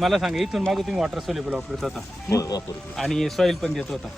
मला सांगा इथून मागं तुम्ही वॉटर सोलेबल वापरत होता. होय, वापरतो. आणि सॉईल पण देत होता.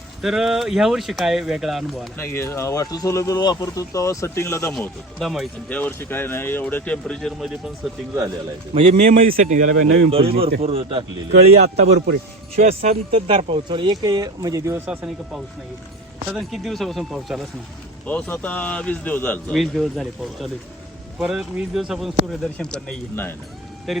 तर अं, ह्या वर्षी काय वेगळा अनुभव आला? नाही वॉटर सोलेबल वापरतो तेव्हा सेटिंगला दमवत होतो. दमाईचं या वर्षी काय नाही एवढ्या टेम्परेचरमध्ये पण सेटिंग झालेलं आहे. म्हणजे मे मध्ये सेटिंग झाला पाहिजे नवीन कळी फुल. भरपूर टाकलेली आहे. कळी आता भरपूर आहे. शिवाय संततधार पाऊस चालू. एक म्हणजे दिवस असा नाही का पाऊस नाही. साधारण किती दिवसापासून पाऊस चालूच ना पाऊस आता वीस दिवस झाला. वीस दिवस झाले पाऊस चालू आहे. परत वीस दिवसापासून सूर्यदर्शन पण नाहीये. नाही नाही. तरी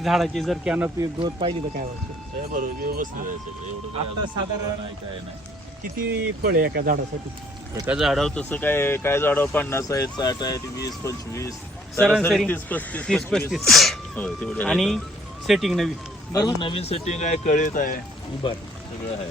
झाडाची जर कॅनपी ग्रोथ पाहिली तर काय वाटतं? बरोबर व्यवस्थित आहे सगळं एवढं काय आता साधारण- नाही काय नाही. किती फळ आहे एका झाडासाठी? एका झाडावर तसं काय काय झाडावर पन्नास आहेत साठ आहेत वीस पंचवीस सरासरी तीस पस्तीस तीस. पस्तीस होय तेवढे आणि. सेटिंग नवी. अजून नवीन सेटिंग आहे कळीत आहे. बर. आहे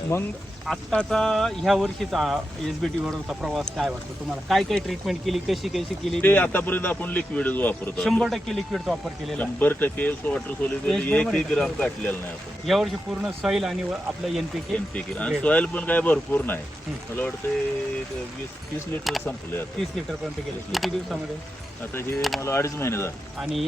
मग आत्ताचा ह्या वर्षीचा एस बी टी बरोबरचा प्रवास काय वाटतो तुम्हाला? काय काय ट्रीटमेंट केली कशी कशी केली? ते आतापर्यंत आपण लिक्विडच वापरतो. शंभर टक्के लिक्विडचा वापर केलेला. शंभर टक्के वॉटर सोल्युबल एक. ग्राम काढलेलं नाही आपण. या वर्षी पूर्ण सॉईल आणि आपलं एनपीके एनपीके आणि सॉइल पण काय भरपूर नाही. मला वाटतं वीस तीस लिटर संपले तीस लिटर पर्यंत गेले. किती दिवसामध्ये? आता हे मला अडीच महिने झाले. आणि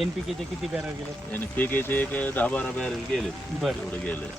एनपीकेचे किती बॅरल गेले? एनपीकेचे एक दहा बारा बॅरल गेले. बरं. एवढे गेले.